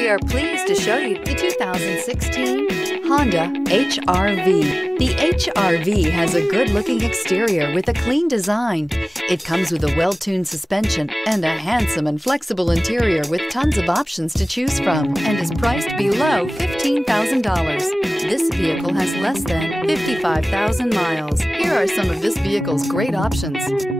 We are pleased to show you the 2016 Honda HRV. The HRV has a good-looking exterior with a clean design. It comes with a well-tuned suspension and a handsome and flexible interior with tons of options to choose from and is priced below $15,000. This vehicle has less than 55,000 miles. Here are some of this vehicle's great options.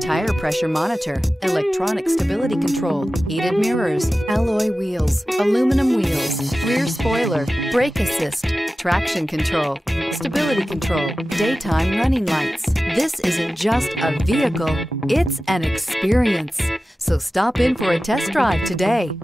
Tire pressure monitor, electronic stability control, heated mirrors, alloy wheels, aluminum wheels, rear spoiler, brake assist, traction control, stability control, daytime running lights. This isn't just a vehicle, it's an experience. So stop in for a test drive today.